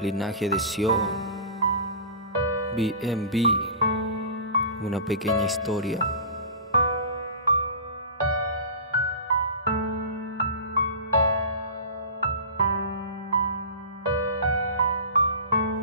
linaje de Sion, BNB, una pequeña historia.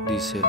Dice,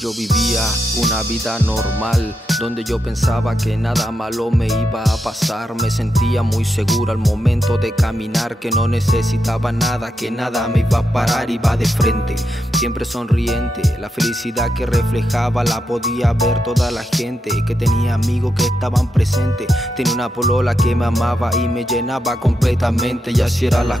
yo vivía una vida normal donde yo pensaba que nada malo me iba a pasar. Me sentía muy seguro al momento de caminar, que no necesitaba nada, que nada me iba a parar, iba de frente, siempre sonriente. La felicidad que reflejaba la podía ver toda la gente, que tenía amigos que estaban presentes. Tenía una polola que me amaba y me llenaba completamente, y así eran las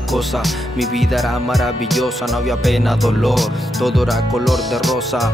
cosas. Mi vida era maravillosa, no había pena, dolor, todo era color de rosa.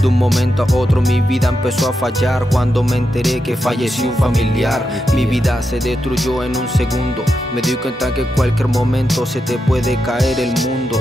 De un momento a otro mi vida empezó a fallar cuando me enteré que falleció un familiar. Mi vida se destruyó en un segundo. Me di cuenta que en cualquier momento se te puede caer el mundo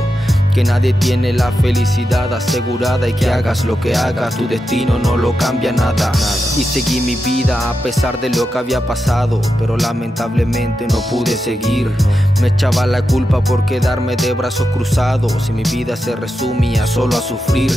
que nadie tiene la felicidad asegurada y que hagas lo que hagas, tu destino no lo cambia nada. Y seguí mi vida a pesar de lo que había pasado, pero lamentablemente no pude seguir. Me echaba la culpa por quedarme de brazos cruzados y mi vida se resumía solo a sufrir.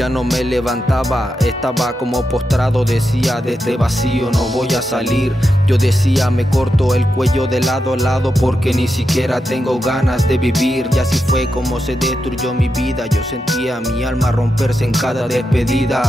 Ya no me levantaba, estaba como postrado, decía de este vacío no voy a salir. Yo decía me corto el cuello de lado a lado porque ni siquiera tengo ganas de vivir. Y así fue como se destruyó mi vida. Yo sentía mi alma romperse en cada despedida.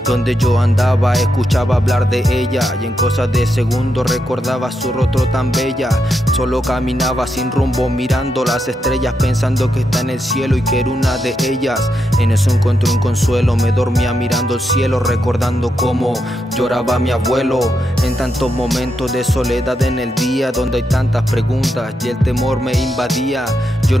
Donde yo andaba escuchaba hablar de ella y en cosas de segundo recordaba su rostro tan bella. Solo caminaba sin rumbo mirando las estrellas pensando que está en el cielo y que era una de ellas. En eso encontré un consuelo, me dormía mirando el cielo recordando cómo lloraba mi abuelo. En tantos momentos de soledad en el día donde hay tantas preguntas y el temor me invadía. Yo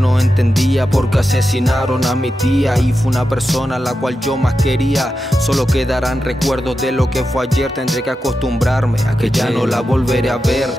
no entendía por qué asesinaron a mi tía y fue una persona la cual yo más quería. Solo queda recuerdos de lo que fue ayer. Tendré que acostumbrarme a que ya no la volveré a ver.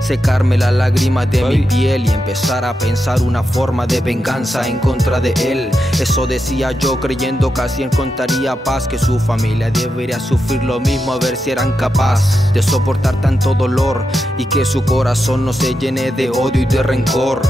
Secarme las lágrimas de mi piel y empezar a pensar una forma de venganza en contra de él. Eso decía yo creyendo que así encontraría paz, que su familia debería sufrir lo mismo a ver si eran capaz de soportar tanto dolor y que su corazón no se llene de odio y de rencor.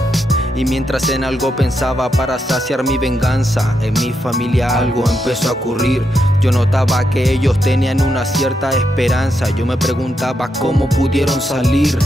Y mientras en algo pensaba para saciar mi venganza, en mi familia algo empezó a ocurrir. Yo notaba que ellos tenían una cierta esperanza. Yo me preguntaba cómo pudieron salir.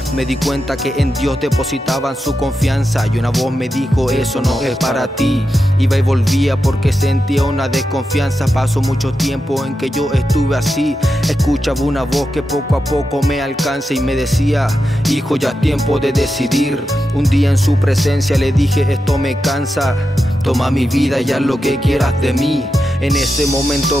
Me di cuenta que en Dios depositaban su confianza. Y una voz me dijo: Eso no es para ti. Iba y volvía porque sentía una desconfianza. Pasó mucho tiempo en que yo estuve así. Escuchaba una voz que poco a poco me alcanza y me decía: Hijo, ya es tiempo de decidir. Un día en su presencia le dije: Esto me cansa. Toma mi vida y haz lo que quieras de mí. En ese momento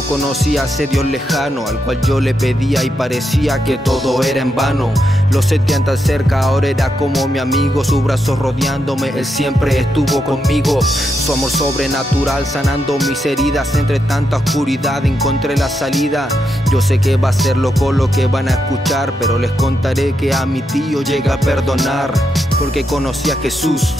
conocí a ese Dios lejano al cual yo le pedía y parecía que todo era en vano. Lo sentían tan cerca, ahora era como mi amigo, sus brazos rodeándome, él siempre estuvo conmigo. Su amor sobrenatural sanando mis heridas, entre tanta oscuridad encontré la salida. Yo sé que va a ser loco lo que van a escuchar, pero les contaré que a mi tío llega a perdonar, porque conocí a Jesús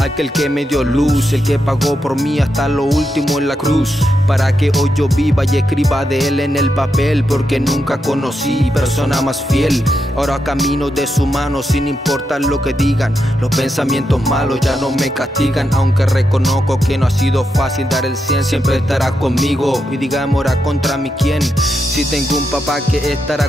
aquel que me dio luz, el que pagó por mí hasta lo último en la cruz, para que hoy yo viva y escriba de él en el papel, porque nunca conocí persona más fiel. Ahora camino de su mano sin importar lo que digan, los pensamientos malos ya no me castigan, aunque reconozco que no ha sido fácil dar el 100, siempre estará conmigo y digamos ahora contra mi quien. Si tengo un papá que estará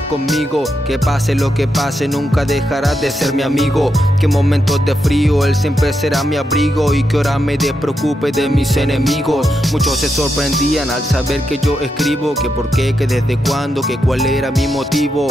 conmigo, que pase lo que pase, nunca dejará de ser mi amigo. Que momentos de frío él siempre será mi abrigo y que ahora me despreocupe de mis enemigos. Muchos se sorprendían al saber que yo escribo, que por qué, que desde cuándo, que cuál era mi motivo.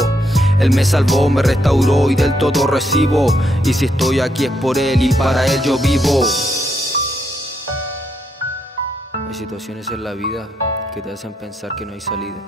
Él me salvó, me restauró y del todo recibo. Y si estoy aquí es por él y para él yo vivo. Hay situaciones en la vida que te hacen pensar que no hay salida.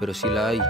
Pero si la hay,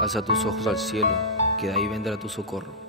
alza tus ojos al cielo, que de ahí vendrá tu socorro.